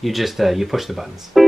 You just uh, you push the buttons.